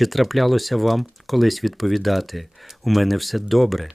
Чи траплялося вам колись відповідати У мене все добре,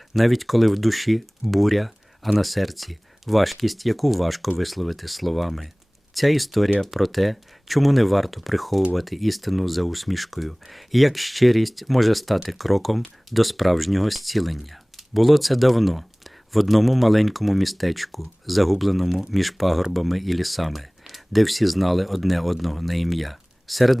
навіть коли в душі буря, а на серці важкість, яку важко висловити словами. Ця історія про те, чому не варто приховувати істину за усмішкою, і як щирість може стати кроком до справжнього зцілення. Було це давно, в одному маленькому містечку, загубленому між пагорбами і лісами, де всі знали одне одного на ім'я. Серед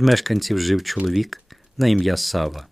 мешканців жив чоловік на ім'я Сава.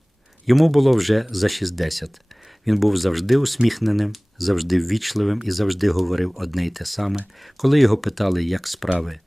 Йому було вже за 60. Він був завжди усміхненим, завжди ввічливим і завжди говорив одне й те саме, коли його питали, як справи.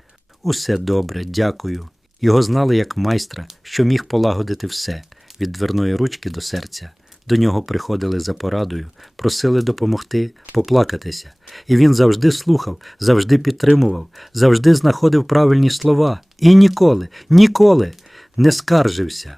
Усе добре, дякую. Його знали як майстра, що міг полагодити все від дверної ручки до серця. До нього приходили за порадою, просили допомогти, поплакатися. І він завжди слухав, завжди підтримував, завжди знаходив правильні слова. І ніколи, ніколи не скаржився.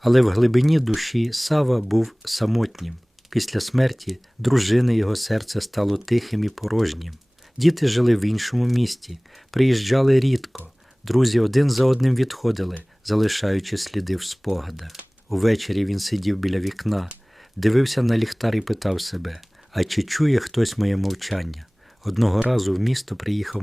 Але в глибині душі Сава був самотнім. Після смерті дружини його серце стало тихим і порожнім. Діти жили в іншому місті, приїжджали рідко. Друзі один за одним відходили, залишаючи сліди в спогадах. Увечері він сидів біля вікна, дивився на ліхтар і питав себе: а чи чує хтось моє мовчання? Одного разу в місто приїхав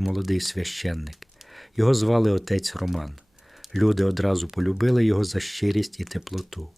молодий священник. Його звали отець Роман. Люди одразу полюбили його за щирість і теплоту.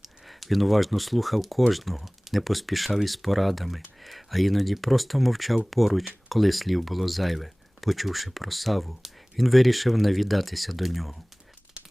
Він уважно слухав кожного, не поспішав із порадами, а іноді просто мовчав поруч, коли слів було зайве. Почувши про Саву, він вирішив навідатися до нього.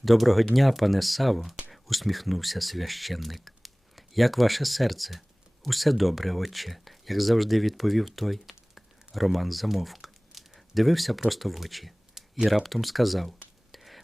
Доброго дня, пане Саво, усміхнувся священник. Як ваше серце? Усе добре, отче, як завжди відповів той. Роман замовк, дивився просто в очі і раптом сказав: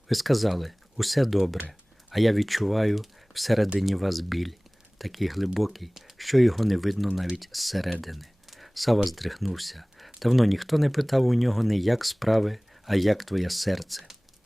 Ви сказали, усе добре, а я відчуваю всередині вас біль, такий глибокий, що його не видно навіть зсередини. Сава здригнувся. Давно ніхто не питав у нього не як справи, а як твоє серце.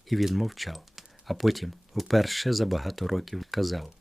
І він мовчав. А потім, вперше за багато років, казав: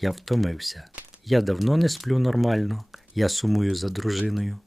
Я втомився. Я давно не сплю нормально, я сумую за дружиною.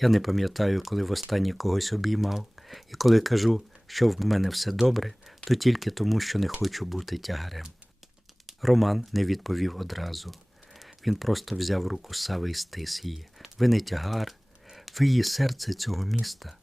Я не пам'ятаю, коли востаннє когось обіймав, і коли кажу, що в мене все добре, то тільки тому, що не хочу бути тягарем. Роман не відповів одразу. Він просто взяв руку Сави і стис її. Ви не тягар, ви її серце цього міста,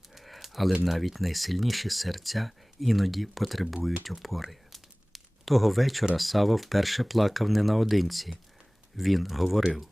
але навіть найсильніші серця іноді потребують опори. Того вечора Сава вперше плакав не наодинці. Він говорив,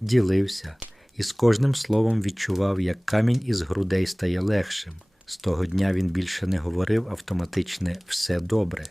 ділився і з кожним словом відчував, як камінь із грудей стає легшим. З того дня він більше не говорив автоматичне все добре.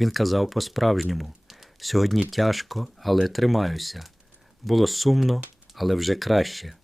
Він казав по-справжньому сьогодні тяжко, але тримаюся. Було сумно, але вже краще.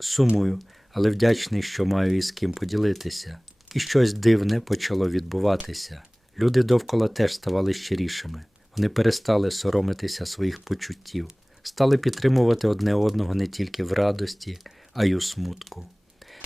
Сумую, але вдячний, що маю із ким поділитися. І щось дивне почало відбуватися. Люди довкола теж ставали щирішими. Вони перестали соромитися своїх почуттів, стали підтримувати одне одного не тільки в радості, а й у смутку.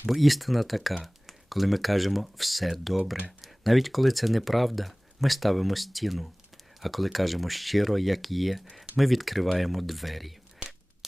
Бо істина така, коли ми кажемо все добре, навіть коли це неправда, ми ставимо стіну, а коли кажемо щиро, як є, ми відкриваємо двері.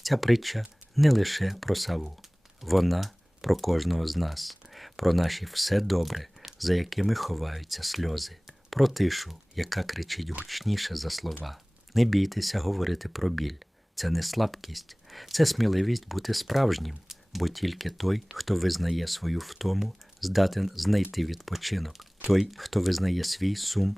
Ця притча не лише про саву, вона про кожного з нас, про наші все добре, за якими ховаються сльози, про тишу, яка кричить гучніше за слова. Не бійтеся говорити про біль. Це не слабкість, це сміливість бути справжнім, бо тільки той, хто визнає свою втому, здатен знайти відпочинок. Той, хто визнає свій сум,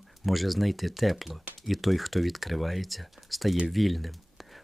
може знайти тепло, і той, хто відкривається, стає вільним.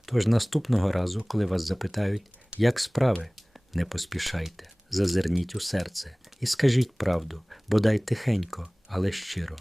Тож наступного разу, коли вас запитають, як справи, не поспішайте, зазирніть у серце і скажіть правду, бодай тихенько, але щиро,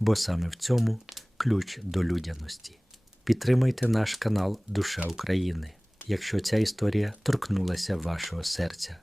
бо саме в цьому ключ до людяності. Підтримуйте наш канал Душа України. Якщо ця історія торкнулася вашого серця,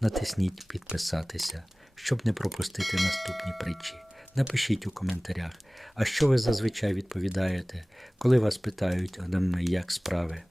натисніть підписатися, щоб не пропустити наступні притчі. Напишіть у коментарях, а що ви зазвичай відповідаєте, коли вас питають, як справи.